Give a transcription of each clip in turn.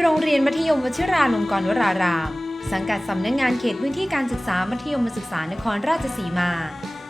โรงเรียนมัธยมวชิราลงกรณ์วราราม สังกัดสำนักงานเขตพื้นที่การศึกษามัธยมศึกษานครราชสีมา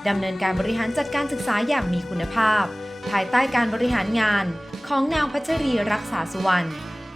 ดำเนินการบริหารจัดการศึกษาอย่างมีคุณภาพ ภายใต้การบริหารงานของนางพัชรีรักษาสุวรรณ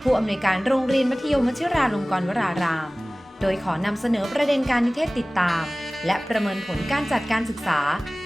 ผู้อำนวยการโรงเรียนมัธยมวชิราลงกรณ์วราราม โดยขอนำเสนอประเด็นการนิเทศติดตาม และประเมินผลการจัดการศึกษา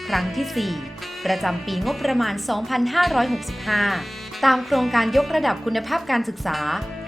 ครั้งที่ 4 ประจำปีงบประมาณ 2565 ตามโครงการยกระดับคุณภาพการศึกษา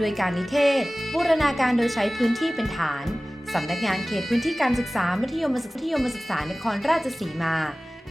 ด้วยการนิเทศ บูรณาการโดยใช้พื้นที่เป็นฐาน สำนักงานเขตพื้นที่การศึกษา มัธยมศึกษามัธยมศึกษานครราชสีมา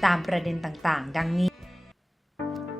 ตามประเด็นต่างๆ ดังนี้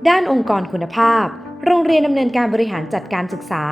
ด้านองค์กรคุณภาพ โรงเรียนดำเนินการบริหารจัดการศึกษา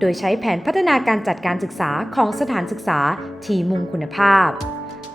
โดยใช้แผนพัฒนาการจัดการศึกษาของสถานศึกษาทีมุงคุณภาพ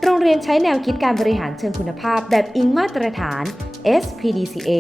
โรงเรียนใช้แนวคิดการบริหารเชิงคุณภาพแบบอิงมาตรฐาน SPDCA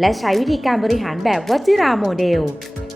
และใช้วิธีการบริหารแบบวัจิราโมเดล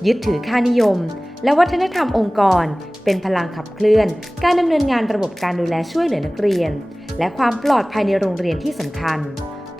ยึดถือค่านิยม และวัฒนธรรมองค์กร เป็นพลังขับเคลื่อน การดำเนินงานระบบการดูแลช่วยเหลือนักเรียน และความปลอดภัยในโรงเรียนที่สำคัญ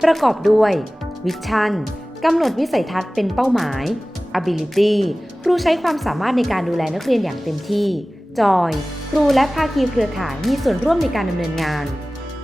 ประกอบด้วย วิชั่นกำหนดวิสัยทัศน์เป็นเป้าหมาย ability ครูใช้ความสามารถในการดูแลนักเรียนอย่างเต็มที่ joy ครูและภาคีเครือข่ายมีส่วนร่วมในการดำเนินงาน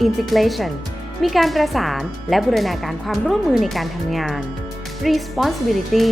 integration มีการประสานและบูรณาการความร่วมมือในการทำงาน responsibility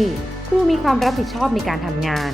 ครูมีความรับผิดชอบในการทำงาน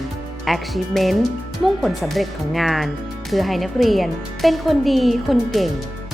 achievement มุ่งผลสำเร็จของงาน เพื่อให้นักเรียนเป็นคนดีคนเก่ง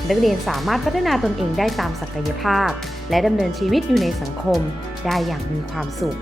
นักเรียนสามารถพัฒนาตนเองได้ตามศักยภาพ และดำเนินชีวิตอยู่ในสังคมได้อย่างมีความสุข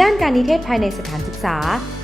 ด้านการนิเทศภายในสถานศึกษา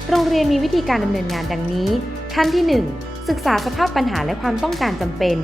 โรงเรียนมีวิธีการดำเนินงานดังนี้ ขั้นที่ 1 ศึกษาสภาพปัญหาและความต้องการจำเป็น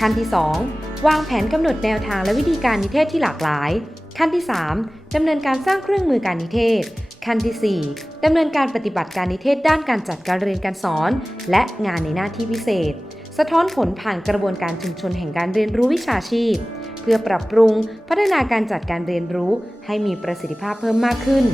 ขั้นที่ 2 วางแผนกำหนดแนวทางและวิธีการนิเทศที่หลากหลาย ขั้นที่ 3ดำเนินการสร้างเครื่องมือการนิเทศ ขั้นที่ 4ดำเนินการปฏิบัติการนิเทศด้านการจัดการเรียนการสอน และงานในหน้าที่พิเศษ สะท้อนผลผ่านกระบวนการชุมชนแห่งการเรียนรู้วิชาชีพ เพื่อปรับปรุงพัฒนาการจัดการเรียนรู้ให้มีประสิทธิภาพเพิ่มมากขึ้น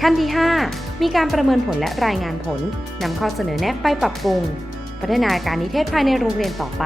ขั้นที่ 5 มีการประเมินผลและรายงานผลนำข้อเสนอแนะไปปรับปรุง พัฒนาการนิเทศภายในโรงเรียนต่อไป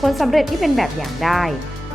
ผลสำเร็จที่เป็นแบบอย่างได้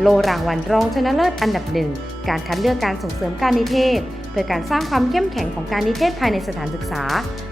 โลรางวัลรองชนะเลิศอันดับหนึ่ง การคัดเลือกการส่งเสริมการนิเทศ เพื่อการสร้างความเข้มแข็งของการนิเทศภายในสถานศึกษา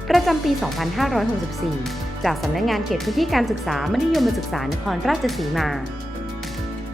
ประจำปี 2564 จากสำนักงงานเขตพื้นที่การศึกษา มัธยมศึกษานครราชสีมา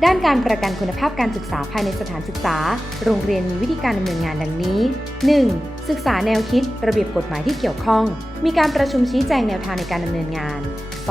ด้านการประกันคุณภาพการศึกษาภายในสถานศึกษา โรงเรียนมีวิธีการดำเนินงานดังนี้ 1. ศึกษาแนวคิด ระเบียบกฎหมายที่เกี่ยวข้อง มีการประชุมชี้แจงแนวทางในการดำเนินงาน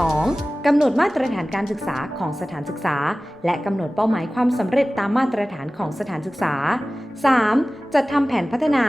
2. กำหนดมาตรฐานการศึกษาของสถานศึกษา และกำหนดเป้าหมายความสำเร็จตามมาตรฐานของสถานศึกษา 3. จัดทำแผนพัฒนา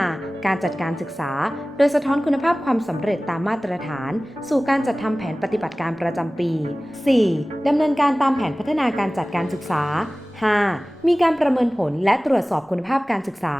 การจัดการศึกษา โดยสะท้อนคุณภาพความสำเร็จตามมาตรฐาน สู่การจัดทำแผนปฏิบัติการประจำปี 4. ดำเนินการตามแผนพัฒนาการจัดการศึกษา 5. มีการประเมินผลและตรวจสอบคุณภาพการศึกษา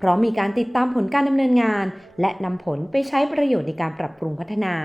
พร้อมมีการติดตามผลการดำเนินงาน และนำผลไปใช้ประโยชน์ในการปรับปรุงพัฒนา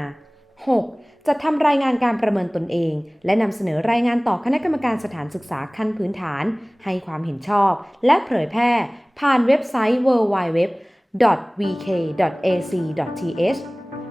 6. จัดทำรายงานการประเมินตนเอง และนำเสนอรายงานต่อคณะกรรมการสถานศึกษาขั้นพื้นฐาน ให้ความเห็นชอบ และเผยแพร่ ผ่านเว็บไซต์ www.vk.ac.th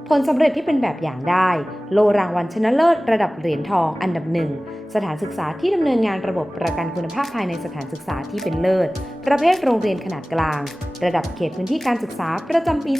ผลสำเร็จที่เป็นแบบอย่างได้ โลรางวัลชนะเลิศระดับเหรียญทองอันดับหนึ่งสถานศึกษาที่ดำเนินงานระบบประกันคุณภาพภายในสถานศึกษาที่เป็นเลิศ ประเภทโรงเรียนขนาดกลาง ระดับเขตพื้นที่การศึกษาประจำปี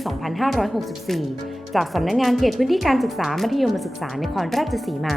2564 จากสำนักงงานเขตพื้นที่การศึกษามัธยมศึกษานครราชสีมา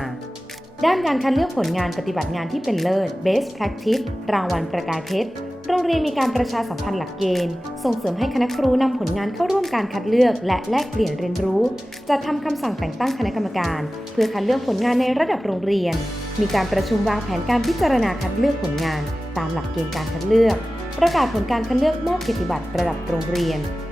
ด้านการคัดเลือกผลงานปฏิบัติงานที่เป็นเลิศ Best Practice รางวัลประกายเพชร โรงเรียนมีการประชาสัมพันธ์หลักเกณฑ์ ส่งเสริมให้คณะครูนำผลงานเข้าร่วมการคัดเลือก และแลกเปลี่ยนเรียนรู้ จัดทำคำสั่งแต่งตั้งคณะกรรมการ เพื่อคัดเลือกผลงานในระดับโรงเรียน มีการประชุมวางแผนการพิจารณาคัดเลือกผลงาน ตามหลักเกณฑ์การคัดเลือก ประกาศผลการคัดเลือกมอบเกียรติบัตรระดับโรงเรียน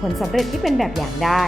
ผลสำเร็จที่เป็นแบบอย่างได้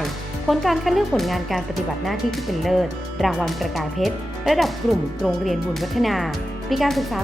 ผลการคัดเลือกผลงานการปฏิบัติหน้าที่ที่เป็นเลิศ รางวัลประกายเพชร ระดับกลุ่มโรงเรียนบุญวัฒนาปีการศึกษา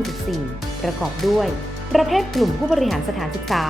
2564 ประกอบด้วย ประเภทกลุ่มผู้บริหารสถานศึกษา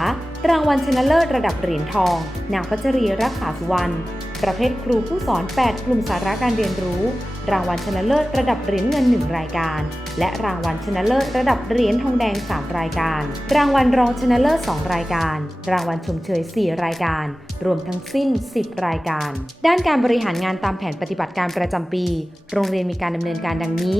รางวัลชนะเลิศระดับเหรียญทอง นางพัชรีรักษาสุวรรณ ประเภทครูผู้สอน 8 กลุ่มสาระการเรียนรู้ รางวัลชนะเลิศระดับเหรียญเงิน 1 รายการ และรางวัลชนะเลิศระดับเหรียญทองแดง 3 รายการ รางวัลรองชนะเลิศ 2 รายการ รางวัลชมเชย 4 รายการ รวมทั้งสิ้น 10 รายการ ด้านการบริหารงานตามแผนปฏิบัติการประจำปี โรงเรียนมีการดำเนินการดังนี้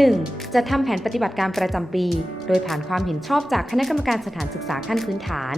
1. จะทำแผนปฏิบัติการประจำปี โดยผ่านความเห็นชอบจากคณะกรรมการสถานศึกษาขั้นพื้นฐาน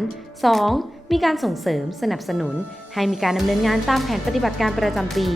2. มีการส่งเสริมสนับสนุน ให้มีการดำเนินงานตามแผนปฏิบัติการประจำปี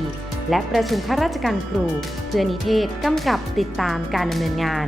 และประชุมข้าราชการครู เพื่อนิเทศกำกับติดตามการดำเนินงาน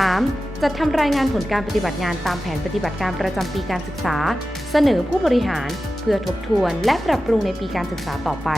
3. จัดทำรายงานผลการปฏิบัติงานตามแผนปฏิบัติการประจำปีการศึกษา เสนอผู้บริหารเพื่อทบทวน และปรับปรุงในปีการศึกษาต่อไป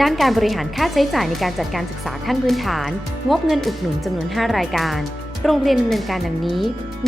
ด้านการบริหารค่าใช้จ่ายในการจัดการศึกษาขั้นพื้นฐาน งบเงินอุดหนุนจำนวน 5 รายการ โรงเรียนดำเนินการดังนี้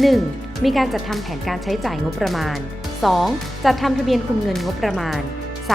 1. มีการจัดทำแผนการใช้จ่ายงบประมาณ 2. จัดทำทะเบียนคุมเงินงบประมาณ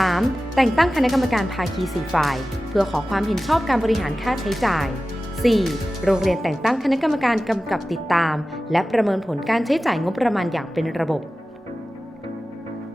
3. แต่งตั้งคณะกรรมการภาคี4ฝ่าย เพื่อขอความเห็นชอบการบริหารค่าใช้จ่าย 4. โรงเรียนแต่งตั้งคณะกรรมการกำกับติดตาม และประเมินผลการใช้จ่ายงบประมาณอย่างเป็นระบบ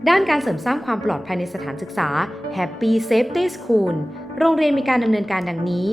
ด้านการเสริมสร้างความปลอดภัยในสถานศึกษา Happy Safety School โรงเรียนมีการดำเนินการดังนี้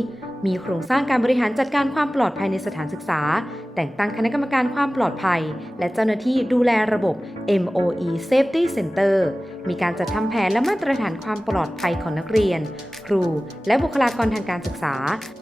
มีโครงสร้างการบริหารจัดการความปลอดภัยในสถานศึกษา แต่งตั้งคณะกรรมการความปลอดภัย และเจ้าหน้าที่ดูแลระบบ MOE Safety Center มีการจัดทำแผนและมาตรฐานความปลอดภัยของนักเรียน ครู และบุคลากรทางการศึกษา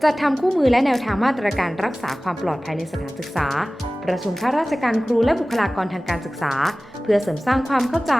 จัดทำคู่มือและแนวทางมาตรการรักษาความปลอดภัยในสถานศึกษา ประชุมข้าราชการครูและบุคลากรทางการศึกษา เพื่อเสริมสร้างความเข้าใจ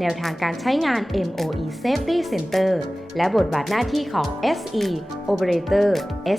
แนวทางการใช้งาน MOE Safety Center และบทบาทหน้าที่ของ SE Operator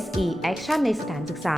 SE Action ในสถานศึกษา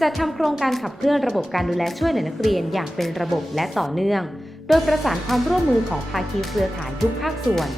จัดทำโครงการขับเคลื่อนระบบการดูแลช่วยเหลือนักเรียนอย่างเป็นระบบและต่อเนื่อง โดยประสานความร่วมมือของภาคีเครือข่ายทุกภาคส่วน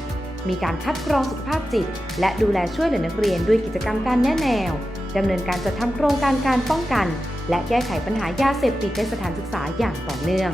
มีการคัดกรองสุขภาพจิต และดูแลช่วยเหลือนักเรียนด้วยกิจกรรมการแนะแนวดำเนินการจัดทำโครงการการป้องกัน และแก้ไขปัญหายาเสพติดในสถานศึกษาอย่างต่อเนื่อง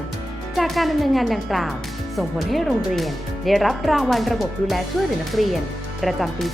จากการดำเนินงานดังกล่าว ส่งผลให้โรงเรียน ได้รับรางวัลระบบดูแลช่วยเหลือนักเรียน ประจำปี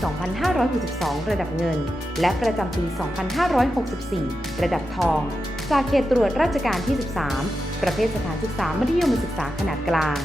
2562 ระดับเงิน และประจำปี 2564 ระดับทอง จากเขตตรวจราชการที่ 13 ประเภทสถานศึกษามัธยมศึกษาขนาดกลาง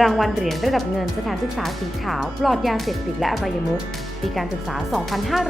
รางวัลเหรียญระดับเงินสถานศึกษาสีขาว ปลอดยาเสพติดและอบายมุขปีการศึกษา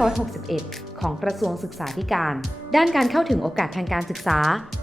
2561 ของกระทรวงศึกษาธิการ ด้านการเข้าถึงโอกาสทางการศึกษา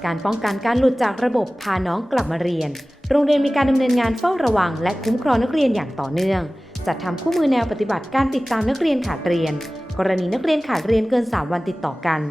การป้องกันการหลุดจากระบบพาน้องกลับมาเรียน โรงเรียนมีการดำเนินงานเฝ้าระวัง และคุ้มครองนักเรียนอย่างต่อเนื่อง จัดทำคู่มือแนวปฏิบัติการติดตามนักเรียนขาดเรียน กรณีนักเรียนขาดเรียนเกิน 3 วันติดต่อกัน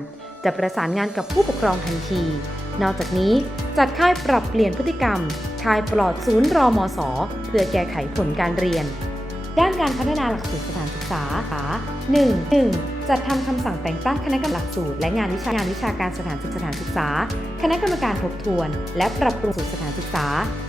จะประสานงานกับผู้ปกครองทันที นอกจากนี้จัดค่ายปรับเปลี่ยนพฤติกรรม ค่ายปลอดศูนย์รอมอสเพื่อแก้ไขผลการเรียนด้านการพัฒนาหลักสูตรสถานศึกษา 1. 1. จัดทำคำสั่งแต่งตั้งคณะกรรมการหลักสูตร และงานวิชางานวิชาการสถานศึกษาสถานศึกษา คณะกรรมการทบทวน และปรับปรุงสูตรสถานศึกษา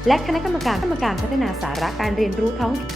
และคณะกรรมการกรรมการพัฒนาสาระการเรียนรู้ท้องถิ่น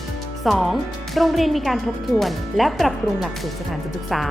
2. โรงเรียนมีการทบทวน และปรับปรุงหลักสูตรสถานศึกษา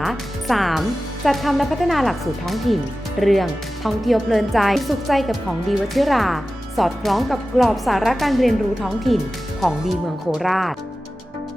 3. จัดทำและพัฒนาหลักสูตรท้องถิ่น เรื่องท่องเที่ยวเพลินใจสุขใจกับของดีวชิรา สอดคล้องกับกรอบสาระการเรียนรู้ท้องถิ่น ของดีเมืองโคราช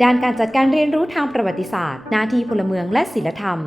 ด้านการจัดการเรียนรู้ทางประวัติศาสตร์ หน้าที่พลเมืองและศิลธรรม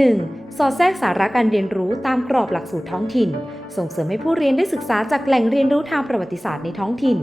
1. สอดแทรกสาระการเรียนรู้ตามกรอบหลักสูตรท้องถิ่น ส่งเสริมให้ผู้เรียนได้ศึกษาจากแหล่งเรียนรู้ทางประวัติศาสตร์ในท้องถิ่น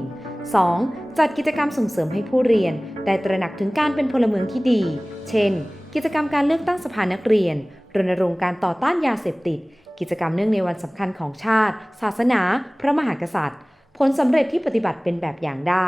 2. จัดกิจกรรมส่งเสริมให้ผู้เรียน ได้ตระหนักถึงการเป็นพลเมืองที่ดี เช่น กิจกรรมการเลือกตั้งสภานักเรียน รณรงค์การต่อต้านยาเสพติด กิจกรรมเนื่องในวันสำคัญของชาติ ศาสนา พระมหากษัตริย์ ผลสำเร็จที่ปฏิบัติเป็นแบบอย่างได้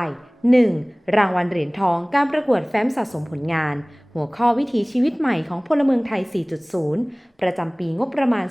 1. รางวัลเหรียญทองการประกวดแฟ้มสะสมผลงาน หัวข้อวิถีชีวิตใหม่ของพลเมืองไทย 4.0 ประจำปีงบประมาณ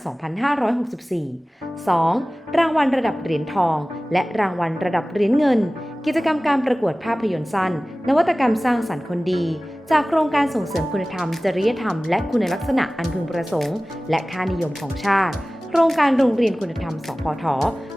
2564 2. รางวัลระดับเหรียญทอง และรางวัลระดับเหรียญเงิน กิจกรรมการประกวดภาพยนตร์สั้น นวัตกรรมสร้างสรรค์คนดี จากโครงการส่งเสริมคุณธรรม จริยธรรม และคุณลักษณะอันพึงประสงค์ และค่านิยมของชาติ โครงการโรงเรียนคุณธรรม สพท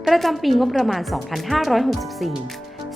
ประจำปีงบประมาณ 2564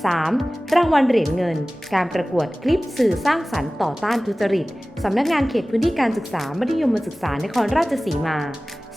3. รางวัลเหรียญเงิน การประกวดคลิปสื่อสร้างสรรค์ต่อต้านทุจริต สำนักงานเขตพื้นที่การศึกษา มัธยมศึกษานครราชสีมา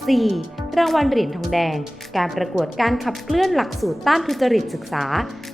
4. รางวัลเหรียญทองแดง การประกวดการขับเคลื่อนหลักสูตรต้านทุจริตศึกษา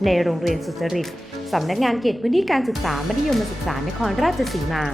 ในโรงเรียนสุจริต สำนักงานเขตพื้นที่การศึกษา มัธยมศึกษานครราชสีมา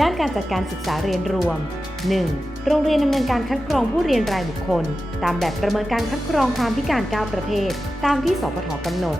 ด้านการจัดการศึกษาเรียนรวม 1. โรงเรียนดำเนินการคัดกรองผู้เรียนรายบุคคล ตามแบบประเมินการคัดกรองความพิการ 9 ประเภท ตามที่สพทกำหนด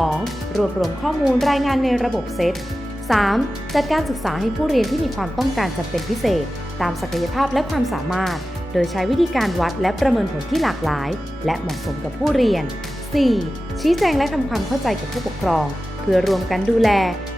2. รวบรวมข้อมูลรายงานในระบบเซต 3. จัดการศึกษาให้ผู้เรียนที่มีความต้องการจำเป็นพิเศษ ตามศักยภาพและความสามารถ โดยใช้วิธีการวัดและประเมินผลที่หลากหลาย และเหมาะสมกับผู้เรียน 4. ชี้แจงและทำความเข้าใจกับผู้ปกครอง เพื่อรวมกันดูแล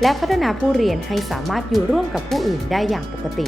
และพัฒนาผู้เรียนให้สามารถอยู่ร่วมกับผู้อื่นได้อย่างปกติ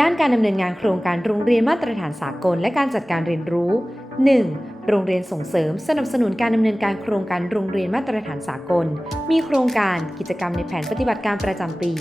ด้านการดำเนินงานโครงการโรงเรียนมาตรฐานสากลและการจัดการเรียนรู้ 1. โรงเรียนส่งเสริมสนับสนุนการดำเนินการโครงการโรงเรียนมาตรฐานสากล มีโครงการกิจกรรมในแผนปฏิบัติการประจำปี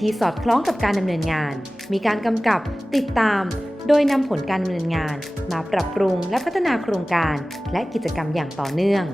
ที่สอดคล้องกับการดำเนินงาน มีการกำกับติดตาม โดยนำผลการดำเนินงาน มาปรับปรุงและพัฒนาโครงการ และกิจกรรมอย่างต่อเนื่อง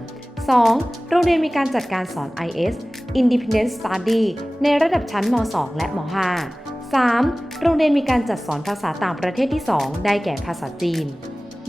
2. โรงเรียนมีการจัดการสอน IS Independent Study ในระดับชั้นม .2 และม .5 3. โรงเรียนมีการจัดสอนภาษาต่างประเทศที่ 2 ได้แก่ภาษาจีน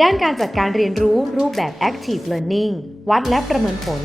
ด้านการจัดการเรียนรู้รูปแบบ Active Learning วัดและประเมินผล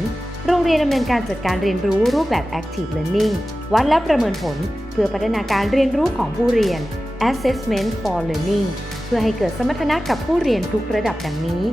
โรงเรียนดำเนินการจัดการเรียนรู้รูปแบบ Active Learning วัดและประเมินผล เพื่อพัฒนาการเรียนรู้ของผู้เรียน Assessment for Learning เพื่อให้เกิดสมรรถนะกับผู้เรียนทุกระดับดังนี้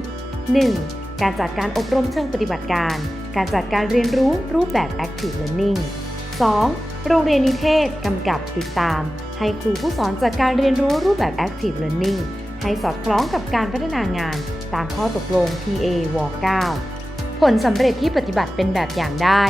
1. การจัดการอบรมเชิงปฏิบัติการ การจัดการเรียนรู้รูปแบบ Active Learning 2. โรงเรียนนิเทศ กำกับติดตาม ให้ครูผู้สอนจัดการเรียนรู้รูปแบบ Active Learning ให้สอดคล้องกับการพัฒนางาน ตามข้อตกลง PA w 9ผลสำเร็จที่ปฏิบัติเป็นแบบอย่างได้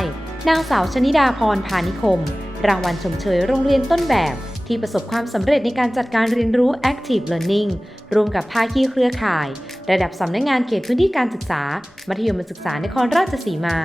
นางสาวชนิดาพรพานิคม รางวัลชมเชยโรงเรียนต้นแบบ ที่ประสบความสำเร็จในการจัดการเรียนรู้ Active Learning ร่วมกับภาคีเครือข่าย ระดับสำนักงงานเขตพื้นที่การศึกษา มัธยมศึกษานครราชสีมา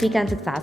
ปีการศึกษา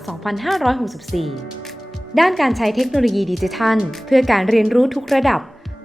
2564 ด้านการใช้เทคโนโลยีดิจิทัล เพื่อการเรียนรู้ทุกระดับ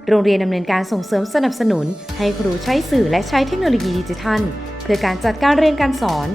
โรงเรียนดำเนินการส่งเสริมสนับสนุน ให้ครูใช้สื่อและใช้เทคโนโลยีดิจิทัล เพื่อการจัดการเรียนการสอน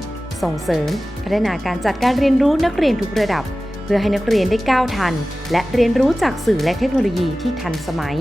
ส่งเสริม พัฒนาการจัดการเรียนรู้นักเรียนทุกระดับ เพื่อให้นักเรียนได้ก้าวทัน และเรียนรู้จากสื่อและเทคโนโลยีที่ทันสมัย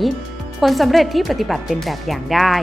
ผลสำเร็จที่ปฏิบัติเป็นแบบอย่างได้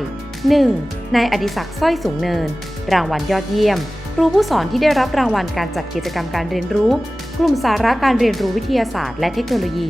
1. นายอดิศักดิ์สร้อยสูงเนิน รางวัลยอดเยี่ยม ครูผู้สอนที่ได้รับรางวัลการจัดกิจกรรมการเรียนรู้ กลุ่มสาระการเรียนรู้วิทยาศาสตร์และเทคโนโลยี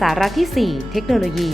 สาระที่ 4 เทคโนโลยี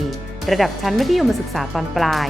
ระดับชั้นมัธยมศึกษาตอนปลาย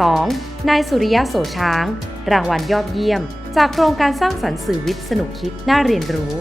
2. นายสุริยะโสช้าง รางวัลยอดเยี่ยม จากโครงการสร้างสรรค์สื่อวิทย์สนุกคิดน่าเรียนรู้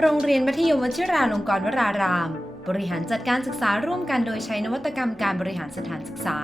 โรงเรียนมัธยมวชิราลงกรณ์วราราม บริหารจัดการศึกษาร่วมกันโดยใช้นวัตกรรมการบริหารสถานศึกษา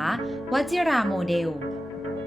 วชิราโมเดล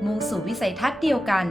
มุ่งสู่วิสัยทัศน์เดียวกัน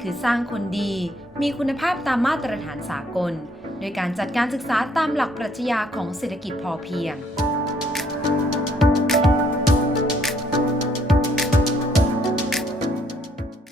คือสร้างคนดี มีคุณภาพตามมาตรฐานสากล โดยการจัดการศึกษาตามหลักปรัชญาของเศรษฐกิจพอเพียง